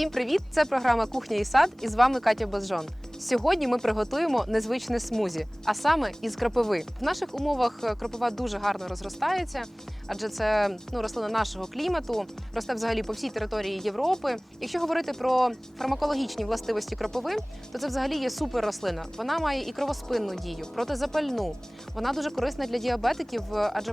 Всім привіт! Це програма Кухня і сад і з вами Катя Безжон. Сьогодні ми приготуємо незвичне смузі, а саме із кропиви. В наших умовах е, кропива дуже гарно розростається, адже це ну, рослина нашого клімату, росте взагалі по всій території Європи. Якщо говорити про фармакологічні властивості кропиви, то це взагалі є супер рослина. Вона має і кровоспинну дію, протизапальну. Вона дуже корисна для діабетиків, е, адже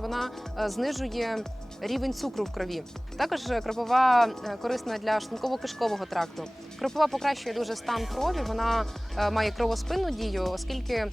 вона е, знижує рівень цукру в крові. Також е, кропива е, корисна для шлунково-кишкового тракту. Кропива покращує дуже стан крові. Вона е, має кровоспинну дію, оскільки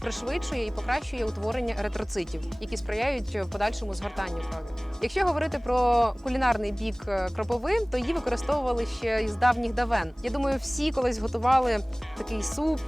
пришвидшує і покращує утворення еритроцитів, які сприяють подальшому згортанню крові. Якщо говорити про кулінарний бік кропиви, то її використовували ще із давніх давен. Я думаю, всі колись готували такий суп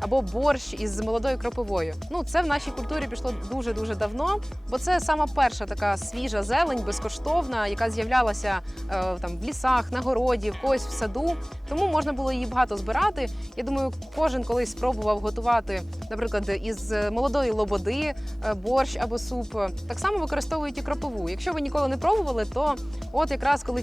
або борщ із молодою кропивою. Ну це в нашій культурі пішло дуже дуже давно, бо це сама перша така свіжа зелень, безкоштовна, яка з'являлася е, там в лісах, на городі, в когось в саду. Тому можна було її багато збирати. Я думаю, кожен колись спробував готувати, наприклад, із молодої лободи е, борщ або суп. Так само використовують і кропиву. Якщо ви ніколи не пробували, то от якраз коли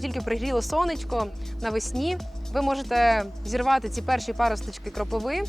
тільки пригріло сонечко навесні, ви можете зірвати ці перші паросточки кропиви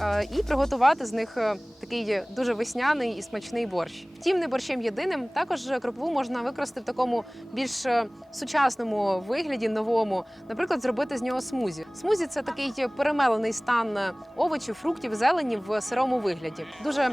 е, і приготувати з них е, такий дуже весняний і смачний борщ. Втім, не борщем єдиним. Також кропиву можна використати в такому більш е, сучасному вигляді, новому, наприклад, зробити з нього смузі. Смузі це такий перемелений стан овочів, фруктів, зелені в сирому вигляді. Дуже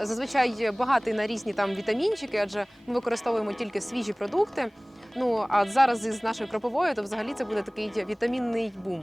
зазвичай багатий на різні там вітамінчики, адже ми використовуємо тільки свіжі продукти. Ну а зараз із нашою кропивою, то взагалі це буде такий вітамінний бум.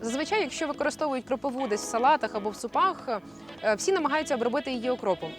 Зазвичай, якщо використовують кропиву десь в салатах або в супах, е, всі намагаються обробити її окропом.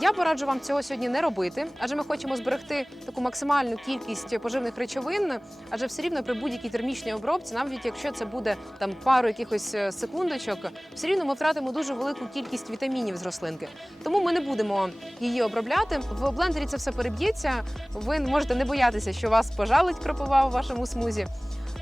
Я пораджу вам цього сьогодні не робити, адже ми хочемо зберегти таку максимальну кількість поживних речовин, адже все рівно при будь-якій термічній обробці, навіть якщо це буде там пару якихось е, секундочок, все рівно ми втратимо дуже велику кількість вітамінів з рослинки. Тому ми не будемо її обробляти. В блендері це все переб'ється. Ви можете не боятися, що вас пожалить кропива у вашому смузі.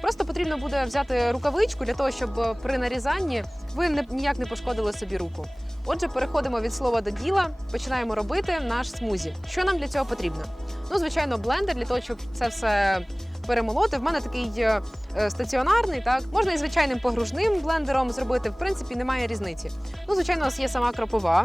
Просто потрібно буде взяти рукавичку для того, щоб е, при нарізанні ви ніяк не пошкодили собі руку. Отже, переходимо від слова до діла, починаємо робити наш смузі. Що нам для цього потрібно? Ну, звичайно, блендер для того, щоб це все перемолоти. В мене такий е, е, стаціонарний, так можна і звичайним погружним блендером зробити. В принципі, немає різниці. Ну, звичайно, у нас є сама кропова.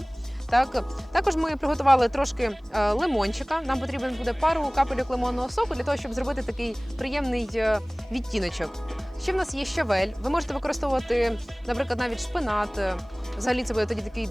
Так, також ми приготували трошки е, лимончика. Нам потрібен буде пару капелюк лимонного соку для того, щоб зробити такий приємний е, відтіночок. Ще в нас є щавель. Ви можете використовувати, наприклад, навіть шпинат. Е, Взагалі це буде тоді такий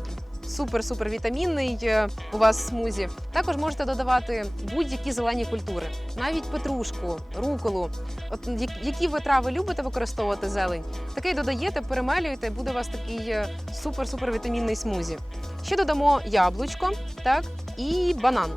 супер-супер вітамінний е, у вас смузі. Також можете додавати будь-які зелені культури, навіть петрушку, руколу. От які ви трави любите використовувати зелень, такий додаєте, перемелюєте, буде у вас такий е, супер-супер вітамінний смузі. Ще додамо яблучко, так і банан.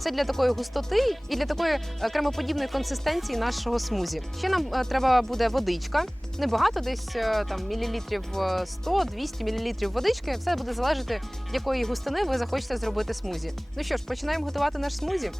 Це для такої густоти і для такої е, кремоподібної консистенції нашого смузі. Ще нам е, треба буде водичка. Небагато, десь е, там мілілітрів е, 100-200 мілілітрів водички. Все буде залежати, якої густини ви захочете зробити смузі. Ну що ж, починаємо готувати наш смузі.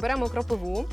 Беремо кропиву.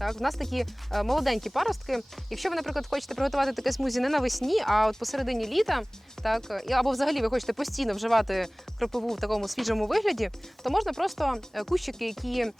Так, в нас такі е, молоденькі паростки. Якщо ви, наприклад, хочете приготувати таке смузі не навесні, а от посередині літа, так е, або взагалі ви хочете постійно вживати кропиву в такому свіжому вигляді, то можна просто е, кущики, які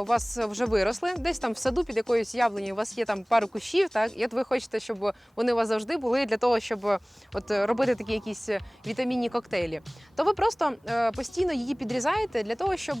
у вас вже виросли, десь там в саду під якоюсь яблунею, у вас є там пару кущів, так і от ви хочете, щоб вони у вас завжди були для того, щоб от робити такі якісь вітамінні коктейлі. То ви просто постійно її підрізаєте для того, щоб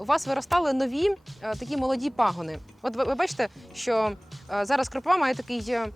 у вас виростали нові е, такі молоді пагони. От ви, ви бачите, що е, зараз кропива має такий. е,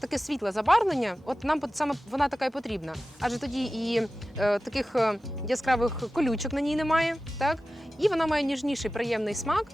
Таке світле забарвлення, от нам саме вона така і потрібна. Адже тоді і е, таких яскравих колючок на ній немає, так і вона має ніжніший приємний смак.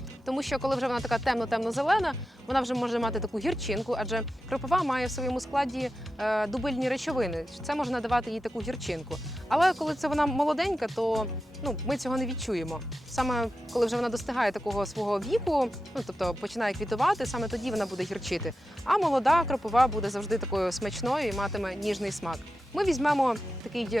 Тому що коли вже вона така темно-темно-зелена, вона вже може мати таку гірчинку, адже кропива має в своєму складі е, дубильні речовини. Це може надавати їй таку гірчинку. Але коли це вона молоденька, то ну, ми цього не відчуємо. Саме коли вже вона достигає такого свого віку, ну тобто починає квітувати, саме тоді вона буде гірчити. А молода кропива буде завжди такою смачною і матиме ніжний смак. Ми візьмемо такий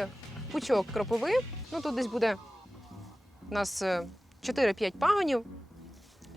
пучок кропиви. Ну тут десь буде у нас е, 4-5 пагонів.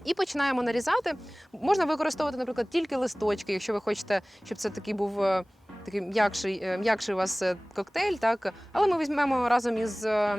І починаємо нарізати. Можна використовувати, наприклад, тільки листочки, якщо ви хочете, щоб це такий був е, такий м'якший, е, м'якший у вас е, коктейль. Так? Але ми візьмемо разом із, е,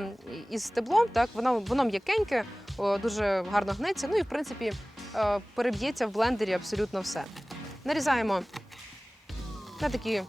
із стеблом, так? воно, воно м'якеньке, дуже гарно гнеться. Ну і в принципі переб'ється в блендері абсолютно все. Нарізаємо на такі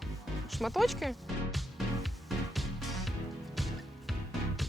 шматочки.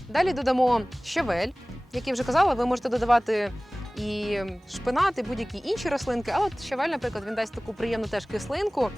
Далі додамо щавель. Як я вже казала, ви можете додавати і шпинат, і будь-які інші рослинки. А от щавель, наприклад, він дасть таку приємну теж кислинку.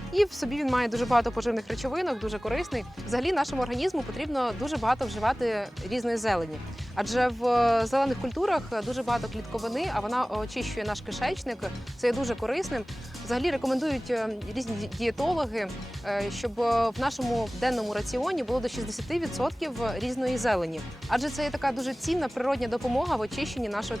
І в собі він має дуже багато поживних речовинок, дуже корисний. Взагалі нашому організму потрібно дуже багато вживати різної зелені. Адже в е, зелених культурах дуже багато клітковини, а вона очищує наш кишечник. Це є дуже корисним. Взагалі рекомендують е, різні дієтологи, е, щоб е, в нашому денному раціоні було до 60% різної зелені. Адже це є така дуже цінна природня допомога в очищенні нашого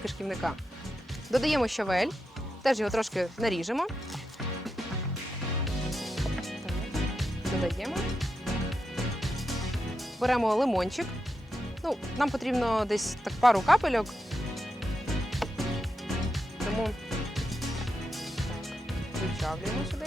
кишківника. Додаємо щавель, теж його трошки наріжемо. Додаємо. Беремо лимончик. Ну, нам потрібно десь так пару капельок. Тому так, сюди.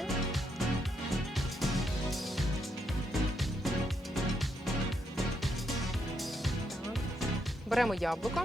Беремо яблуко.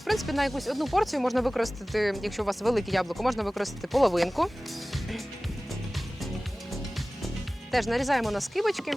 В принципі, на якусь одну порцію можна використати, якщо у вас велике яблуко, можна використати половинку. Теж нарізаємо на скибочки.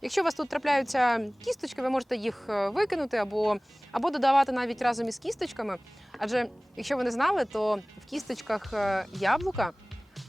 Якщо у вас тут трапляються кісточки, ви можете їх е, викинути або, або додавати навіть разом із кісточками. Адже якщо ви не знали, то в кісточках е, яблука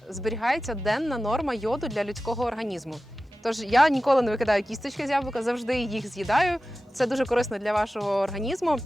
зберігається денна норма йоду для людського організму. Тож я ніколи не викидаю кісточки з яблука, завжди їх з'їдаю. Це дуже корисно для вашого організму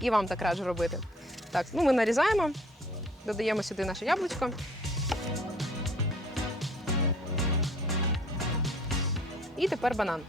і вам так раджу робити. Так, ну ми нарізаємо, додаємо сюди наше яблучко. І тепер банан.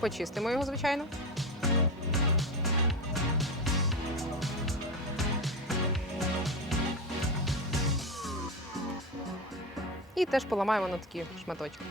Почистимо його, звичайно. І теж поламаємо на такі шматочки.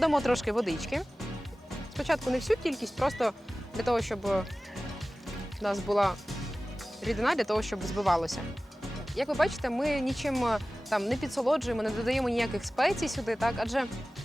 Додамо трошки водички. Спочатку не всю кількість, просто для того, щоб у нас була рідина, для того, щоб збивалося. Як ви бачите, ми нічим е, там не підсолоджуємо, не додаємо ніяких спецій сюди, так адже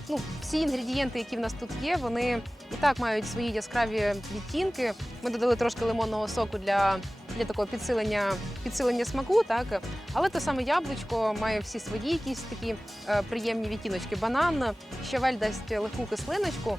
ну, всі інгредієнти, які в нас тут є, вони і так мають свої яскраві відтінки. Ми додали трошки лимонного соку для, для такого підсилення, підсилення смаку, так але те саме яблучко має всі свої якісь такі е, приємні відтіночки. Банан, щавель дасть легку кислиночку.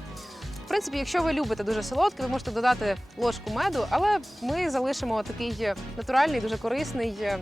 В принципі, якщо ви любите дуже солодке, ви можете додати ложку меду, але ми залишимо такий е, натуральний, дуже корисний е,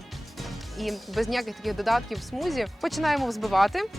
і без ніяких таких додатків смузі. Починаємо взбивати.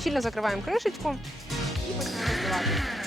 Щільно закриваємо кришечку і починаємо збивати.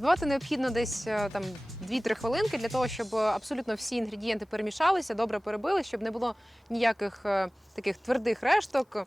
Збивати необхідно десь е, там 2-3 хвилинки для того, щоб абсолютно всі інгредієнти перемішалися, добре перебили, щоб не було ніяких е, таких твердих решток.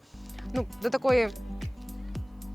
Ну, до такої,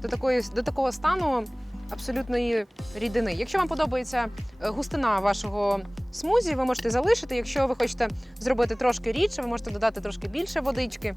до такої, до такого стану абсолютної рідини. Якщо вам подобається е, густина вашого смузі, ви можете залишити. Якщо ви хочете зробити трошки рідше, ви можете додати трошки більше водички.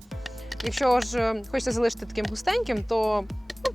Якщо ж хочете залишити таким густеньким, то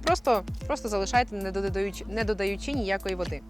просто, просто залишайте, не додаючи, не додаючи ніякої води.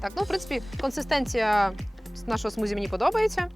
Так, ну в принципі, консистенція нашого смузі мені подобається.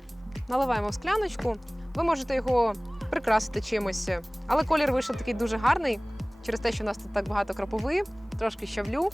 Наливаємо в скляночку. Ви можете його прикрасити чимось, але колір вийшов такий дуже гарний через те, що у нас тут так багато крапови, трошки щавлю.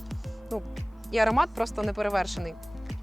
Ну, і аромат просто неперевершений.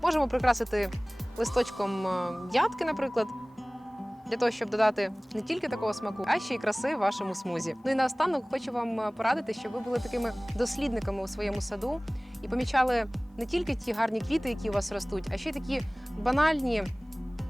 Можемо прикрасити листочком е, ядки, наприклад, для того, щоб додати не тільки такого смаку, а ще й краси вашому смузі. Ну і наостанок хочу вам е, порадити, щоб ви були такими дослідниками у своєму саду і помічали не тільки ті гарні квіти, які у вас ростуть, а ще й такі банальні,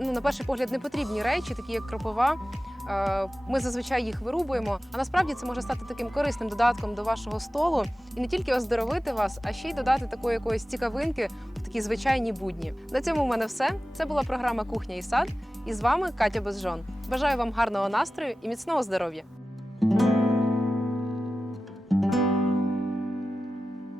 ну на перший погляд, непотрібні речі, такі як кропива. Е, Ми зазвичай їх вирубуємо, а насправді це може стати таким корисним додатком до вашого столу і не тільки оздоровити вас, а ще й додати такої якоїсь цікавинки в такі звичайні будні. На цьому в мене все. Це була програма Кухня і сад. І з вами Катя Безжон. Бажаю вам гарного настрою і міцного здоров'я!